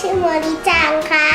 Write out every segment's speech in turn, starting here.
ชื่อโมริจังค่ะ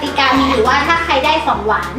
ติกามีอยู่ว่าถ้าใครได้ของหวาน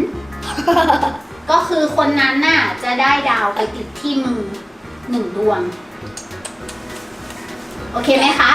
ก็คือคนนั้นน่ะจะได้ดาวไปติดที่มือหนึ่งดวง โอเคไหมคะ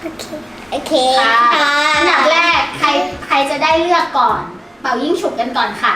โอเค โอเคค่ะค่ะอันดับแรกใครใครจะได้เลือกก่อน เป่ายิ่งฉุบกันก่อนค่ะ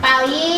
เป่ายิ่ง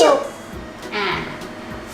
ฉุบฉุบอ่า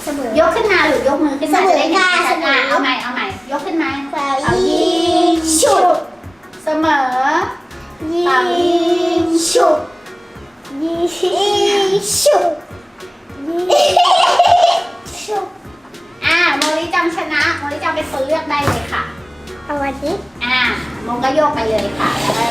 เสมอยกขึ้นมาหรือยกมือขึ้นมาเสมอจะได้เห็นค่ะชัดเสมอๆเอาใหม่เอาใหม่ ยกขึ้นมาเป่าเป่ายิยิงงฉุบเสมอยิเป่ายิงฉุบยิงฉุบยิงฉุบอ่าโมลิจำชนะโมลิจำเป็นคนเลือกได้เลยค่ะเอาวันนี้อ่าโมก็โยกไปเลยค่ะแล้วก็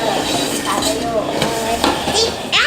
ตาก็โยกติ๊กอ้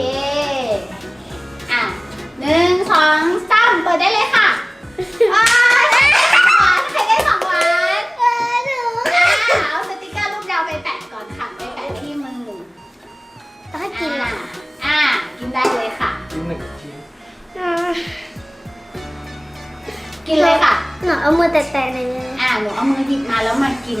นะอะหนูเอามือหยิบมาแล้วมากิน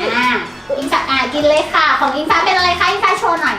อะอิงฟ้าอะกินเลยค่ะ ของอิงฟ้าเป็นอะไรคะ อิงฟ้าโชว์หน่อย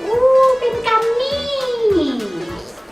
อู้เป็นกัมมี่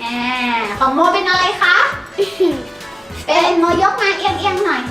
อ่า ของโมเป็นอะไรคะ เป็นโมยกมาเอียงเอียงๆหน่อย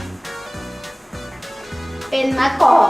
เป็นมะกอก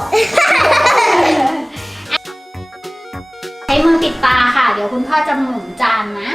ใช้มือปิดตาค่ะ เดี๋ยวคุณพ่อจะหมุนจานนะ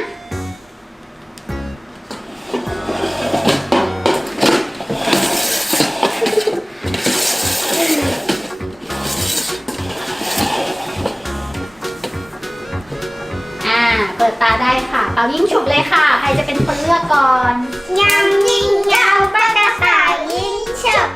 เปิดตาได้ค่ะเป่ายิ่งฉุบเลยค่ะ ใครจะเป็นคนเลือกก่อนยำยิงยาวปากกาต่ายยิงฉุบ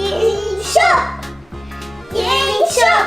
ยิงฉุบยิงฉุบ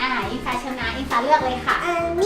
อ่าอิงฟ้าชนะอิงฟ้าเลือกเลยค่ะ อันนี้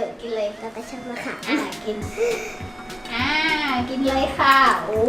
กินเลยลูกกินเลยเราก็ชอบมะขามอ่ากิน อ่า กินเลยค่ะ โอ้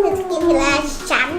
เราจะกินเวลาฉัน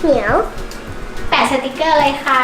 เหนียวแปะสติกเกอร์เลยค่ะ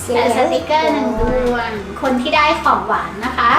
เสียแปะสติกเกอร์หนึ่งดวง คนที่ได้ของหวานนะคะ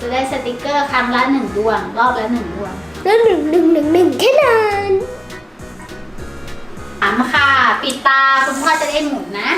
จะได้สติกเกอร์ครั้งละหนึ่งดวง รอบละหนึ่งดวงแล้วหนึ่งหนึ่งหนึ่งหนึ่งแค่นั้น สามค่ะ ปิดตาคุณพ่อจะได้หมุนนะ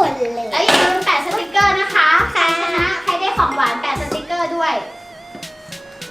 คนเลยแล้วอย่าลืมแปะสติกเกอร์นะคะใครชนะใครได้ของหวานแปะสติกเกอร์ด้วย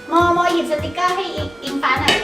โมโมหยิบสติกเกอร์ให้อิงอิงฟ้าหน่อย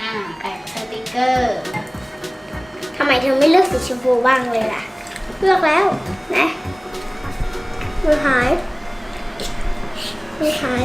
อ่าแปะสติกเกอร์ทำไมเธอไม่เลือกสีชมพูบ้างเลยล่ะ เลือกแล้วนะมันหายมันหาย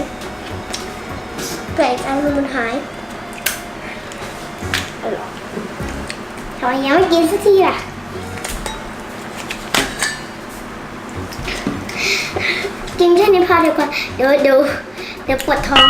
เกรดอันนึงมันหายเอาเหรอทำไมยังไม่กินสักทีล่ะ กินแค่นี้พอเดี๋ยวก่อนเดี๋ยวเดี๋ยวเดี๋ยวปวดท้อง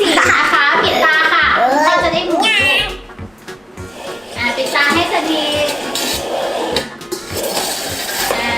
สีนะคะปิดตาค่ะเอ้ยเราจะได้หมุนลูกอ่าปิดตาให้สนิทอ่า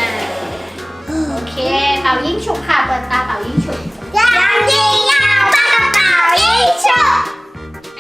โอเคเป่ายิ่งฉุกค่ะเปิดตาเป่ายิ่งฉุกยาวยิงยาวปากกระเป๋ายิงชุบ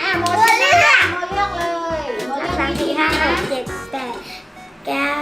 อ่าโมชนะโมเลือกเลยโมเลือกสามดีสี่ๆห้านะหกเจ็ดแปดเก้า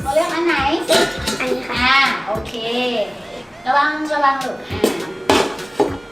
โมเลือกอันไหนอันนี้ค่ะอ่าโอเค ระวังระวังหลุด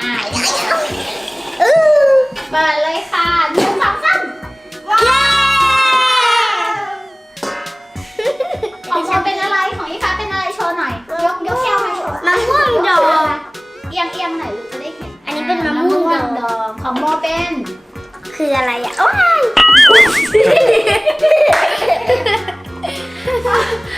อ่าอ่าอือเปิดเลยค่ะหนึ่งสองสามว้าวของโมเป็นอะไรของ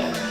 ร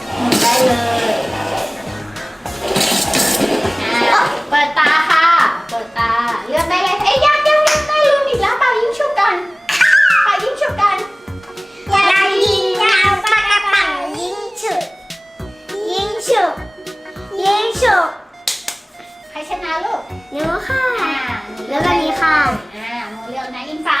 าโมเลือกนะอิงฟ้า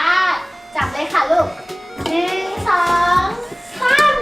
จับเลยค่ะลูกหนึ่งสองสาม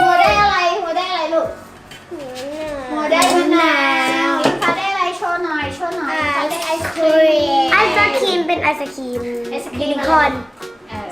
โมได้อะไรโมได้อะไรลูกโมได้มะนาวอิงฟ้าได้อะไรโชว์หน่อย โชว์หน่อยอิงฟ้าได้ไอศครีมไอศครีมเป็นไอศครีมไอศครีมยูนิคอร์นเออ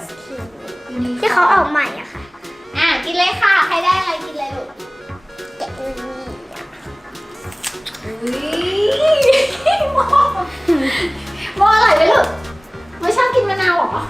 ที่เขาออกใหม่อะค่ะ อะกินเลยค่ะ ใครได้อะไรกินเลยลูกแกะนี่อุ้ย โมโมอร่อยไหมลูกโมชอบกินมะนาวเหรอ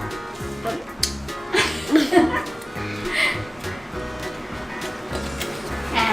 อ่า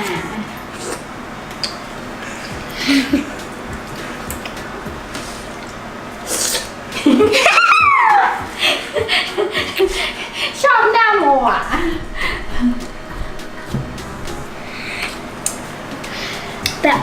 ชอบหน้าโมอะ แบบ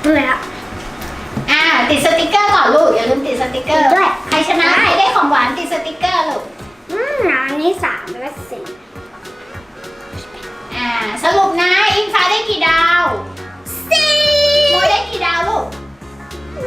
เบื่อละอ่า ติดสติกเกอร์ก่อนลูกอย่าลืมติดสติกเกอร์ติดด้วยใครชนะใครได้ของหวานติดสติกเกอร์ลูกอืมอันนี้สามแล้วก็สี่อ่าสรุปนะอิงฟ้าได้กี่ดาวสี่โมได้กี่ดาวลูก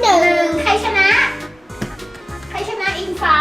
หนึ่หนึ่งงใครชนะ ใครชนะอิงฟ้า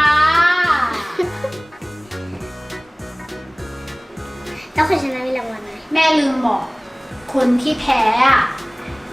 แล้วคนชนะมีรางวัลไหมแม่ลืมบอกคนที่แพ้อะ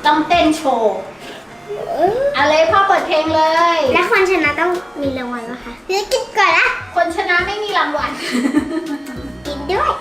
ต้องเต้นโชว์ เอาเลยพ่อเปิดเพลงเลย แล้วคนชนะต้องมีรางวัลหรอคะเดี๋ยวกินก่อนละคนชนะไม่มีรางวัล กินด้วย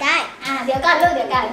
ได้อะเดี๋ยวก่อนเลูกเดี๋ยวก่อน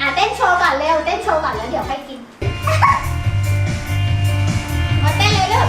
อะเต้นโชว์ก่อนเร็วเต้นโชว์ก่อนแล้วเดี๋ยวให้กิน มาเต้นเลยร็ว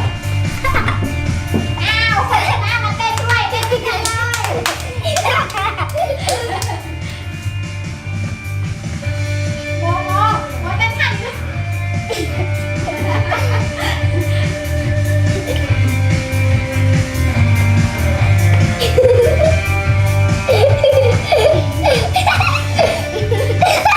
อ้าวคนชนะ